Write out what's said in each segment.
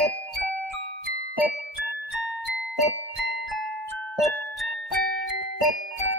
Thank you.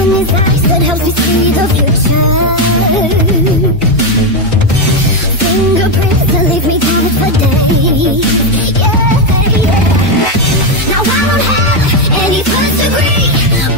in his eyes that helps me see the future. Fingerprints that leave me covered for days. Yeah, yeah. Now I don't have any first degree,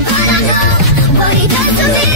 but I know what he does to me.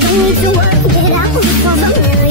Don't need to work it out from the mirror.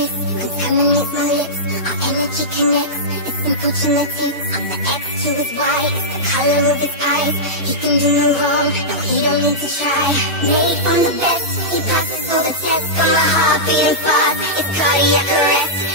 kiss. You can come and my lips. Our energy connects. It's simple opportunity. I'm the X to his Y. It's the color of his eyes. He can do no wrong. No, he don't need to try. Made from the best. He passes all the tests. From a heart beating fast. It's cardiac arrest.